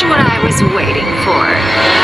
just what I was waiting for.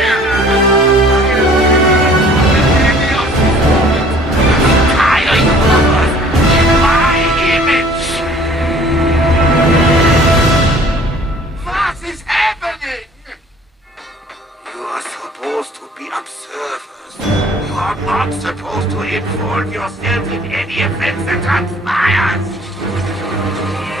not supposed to involve yourself in any offense that transpires.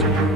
News.